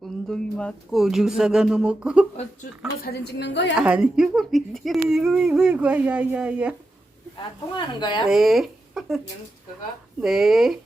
운동이 맞고 주사가 너무 고 어, 주, 뭐 사진 찍는 거야? 아니요 이거 이거 이거 이거 야야야 아, 통화하는 거야? 네 영, 그거? 네.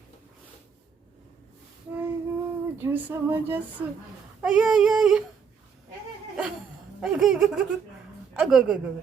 아이고 주사 맞았어. 아야야야. 아이고. 아이고 아이고 아이고.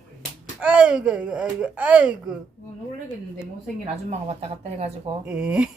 아이고 아이고 아이고 아이고. 이거 놀래겠는데 못생긴 아줌마가 왔다 갔다 해가지고 예.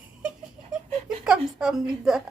감사합니다.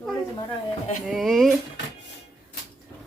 놀라지 말아야 네.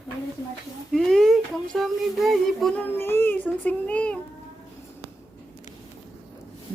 놀라지 마시오. 네, 감사합니다. 이쁜 언니, 선생님.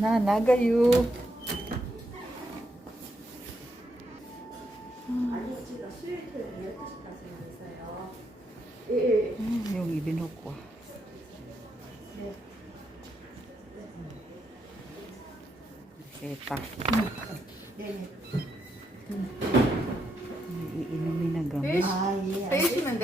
나 나가요. 아니요, 제가 수요일 토요일 12시까지만 있어요. 예, 예. 음, 여기 입에 넣고 와. 네. 됐다. 네, 네. 음.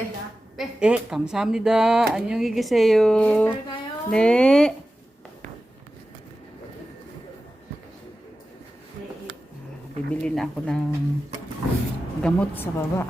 Eh, eh, え、かむさみだ。あんよぎげせよ。ね Bibili ah, na ako ng gamot sa baba.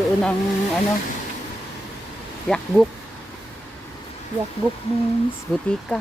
Doon ang ano, yakguk. Yakguk means butika.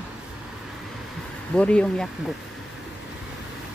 Bori yung yakguk.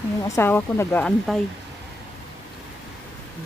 Yung asawa ko nag-aantay.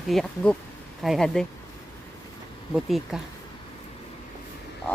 Yakguk. Kaya de. Butika.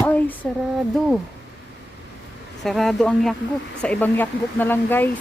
Ay, sarado. Sarado ang yakguk. Sa ibang yakguk na lang guys.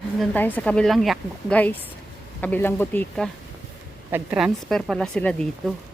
Doon tayo sa kabilang yakguk guys. Kabilang butika. Nag-transfer pala sila dito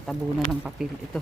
Ay, natabunan ng papel ito.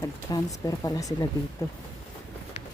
Nag-transfer pala sila dito.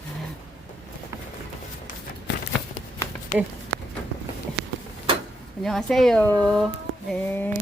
Ah. Eh. 안녕하세요. 네.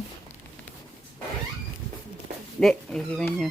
네, 여기만요.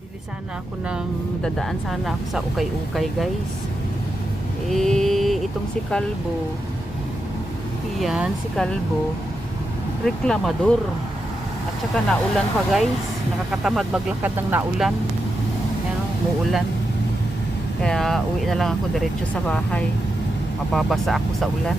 Bili sana ako ng dadaan sana ako sa ukay-ukay guys. Eh, itong si Kalbo. yan, si Kalbo. Reklamador. At saka naulan pa guys. Nakakatamad maglakad ng naulan. Yan, umuulan. Kaya uwi na lang ako diretso sa bahay. Mababasa ako sa ulan.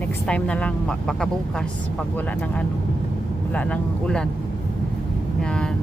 Next time na lang, baka bukas, pag wala ng ano, wala ng ulan. Yan,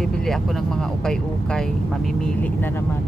bibili ako ng mga ukay-ukay, mamimili na naman.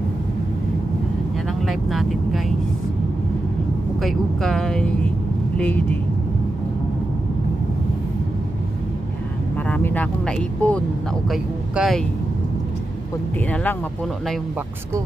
Yan ang life natin guys. Ukay-ukay lady. Yan, marami na akong naipon na ukay-ukay. Kunti na lang, mapuno na yung box ko.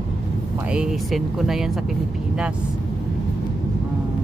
Mai-send ko na yan sa Pilipinas. Hmm.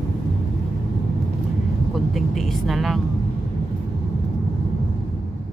kunting tiis na lang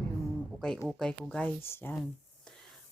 yung ukay-ukay ko guys yan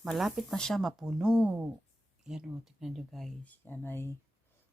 malapit na siya mapuno yan o tignan nyo guys yan ay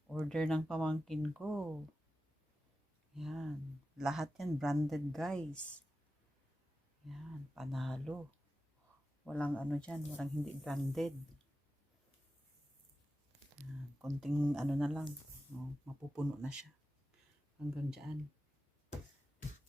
order ng pamangkin ko. Yan. Lahat yan branded guys. Yan panalo. Walang ano dyan walang hindi branded. Yan, konting ano na lang oh, mapupuno na siya. Hanggang dyan.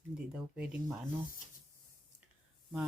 Hindi daw pwedeng maano. Ma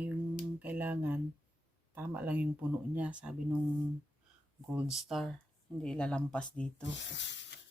yung kailangan tama lang yung puno niya sabi nung gold star hindi lalampas dito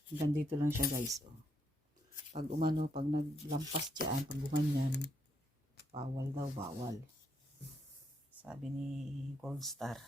hanggang dito lang siya guys oh. pag umano pag naglampas dyan pag gumanyan bawal daw bawal sabi ni gold star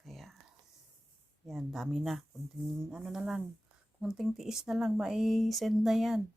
kaya yan dami na kunting ano na lang kunting tiis na lang mai-send na yan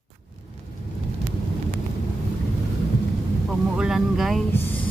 Umuulan guys.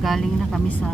Galing na kami sa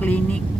clinic.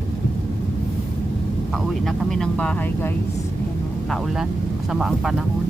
Na kami ng bahay guys. Ayan, o, naulan. Masama ang panahon.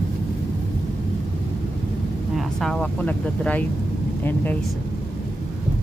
Ang asawa ko nagda-drive. Ayan guys.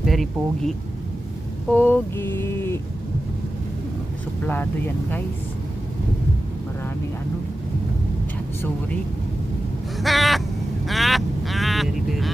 Very pogi. Pogi. Suplado yan guys. Maraming ano. Sorry. very very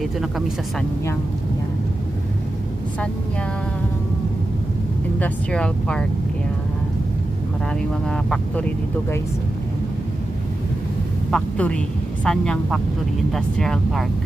Nandito na kami sa Sanyang. Yan. Sanyang Industrial Park. Yan. Maraming mga factory dito guys. Factory. Sanyang Factory Industrial Park.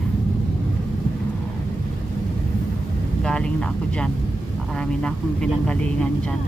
Galing na ako dyan. Marami na akong pinanggalingan dyan.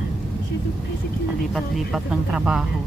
Lipat-lipat ng trabaho.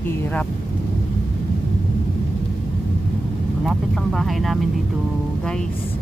Hirap. Malapit lang bahay namin dito, guys.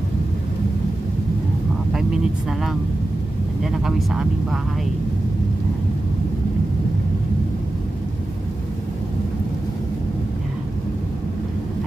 Mga 5 minutes na lang. Nandiyan na kami sa aming bahay.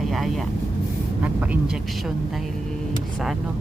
Aya-aya. Nagpa-injection dahil sa ano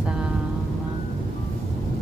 sa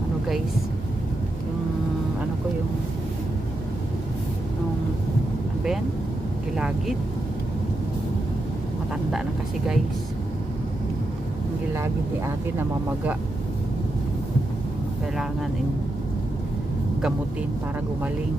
ano guys yung ano ko yung yung ano ba yan? gilagid matanda na kasi guys. Yung gilagid ni ate na mamaga. Kailangan in gamutin para gumaling.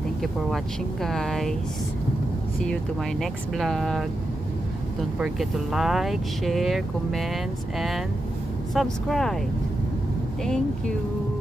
Thank you for watching guys. See you to my next vlog. Don't forget to like share comments and subscribe. Thank you